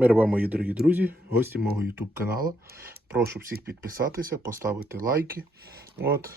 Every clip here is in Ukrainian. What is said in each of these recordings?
Мир мої дорогі друзі, гості мого YouTube каналу. Прошу всіх підписатися, поставити лайки. От.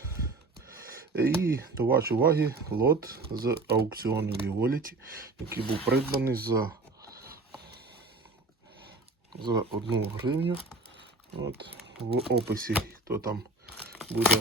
І до вашої уваги лот з аукціону Віоліті, який був придбаний за, за одну гривню. От. В описі, хто там буде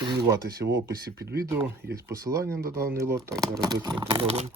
сумніватися в описі під відео, є посилання на даний лот. Так, зараз зробимо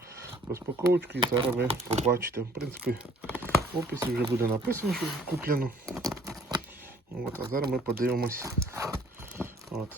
розпаковочку і зараз ви побачите. В принципі, в описі вже буде написано, що куплено. От, а зараз ми подивимось. От.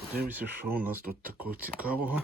Подивимося, що у нас тут такого цікавого.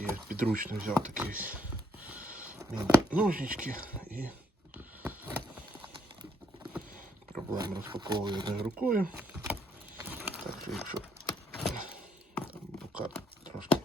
Я підручно взяв такі ось ножнички і проблем розпаковую одною рукою. Так що якщо там бока трошки.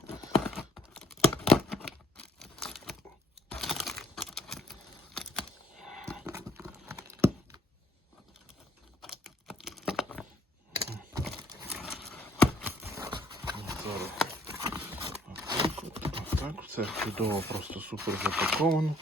Все чудово, просто супер запаковано.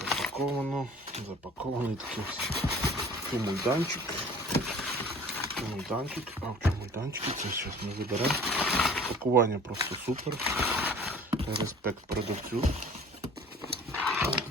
Запаковано, запакований такий ось чумульданчик. Чумульданчик. А в чумульданчику це зараз ми виберемо. Пакування просто супер. Респект продавцю.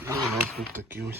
І у нас тут такі ось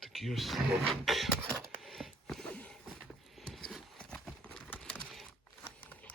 такий ось лотик.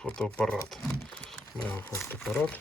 Фотоапарат. Мега фотоапарат.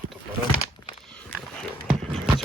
Фотоапарат.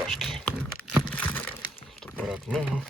Які. Фотоапарат Мега.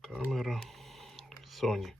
Камера. Sony.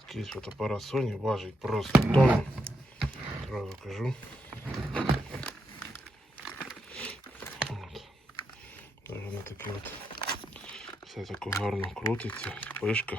Такий фотоапарат Sony важить просто тонну. Зразу кажу. От. Даже таке от все таке гарно крутиться. Спишка.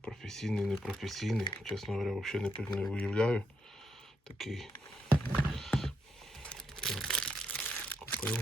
Професійний, непрофесійний. Чесно говоря, взагалі не, не уявляю. Такий. От.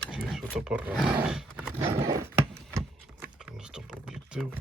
Такий фотоапарат. У нас там об'єктив.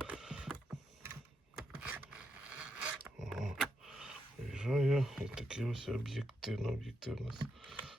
Ого. Виїжджає і такий ось об'єктив. Ну, об'єктив у нас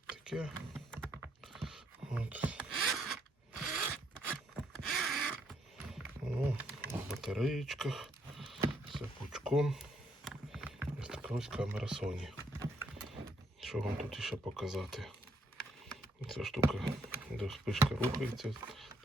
таке. От. О, на батареєчках. Все пучком. Ось така ось камера Sony. Що вам тут ще показати? Ця штука, де спишка рухається.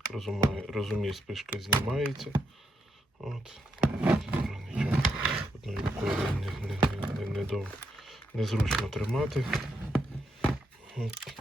Розумію, розумію, спишка знімається. От. Нічого. Одною рукою не, не, не, не, не, незручно тримати. От.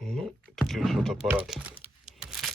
Ну, такий ось фотоапарат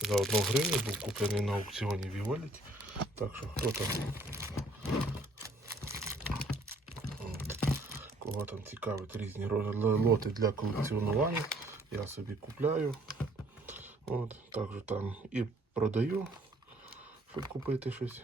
за одну гривню був куплений на аукціоні Віоліті. Так що хто там кого там цікавить різні лоти для колекціонування, я собі купляю. От, також там і продаю, щоб купити щось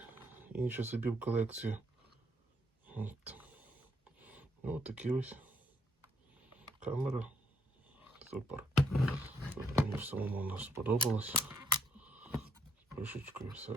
інше собі в колекцію. От. Ну, такі ось камера. Супер. Мені самому нас сподобалось. З Пишечкою все.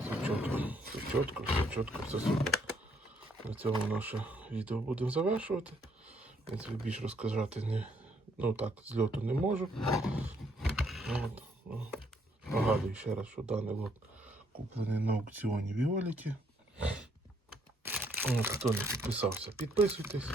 Все чітко, все чітко, все чітко, все супер. На цьому наше відео будемо завершувати. Принципі, більш розказати не, ну так, з льоту не можу. От, нагадую ще раз, що даний лот куплений на аукціоні Віоліті. Хто не підписався, підписуйтесь,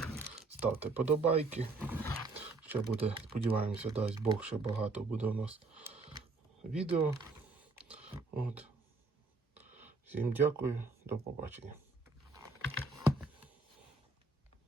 ставте подобайки. Ще буде, сподіваємося, дасть Бог, ще багато буде у нас відео. От. Всім дякую, до побачення.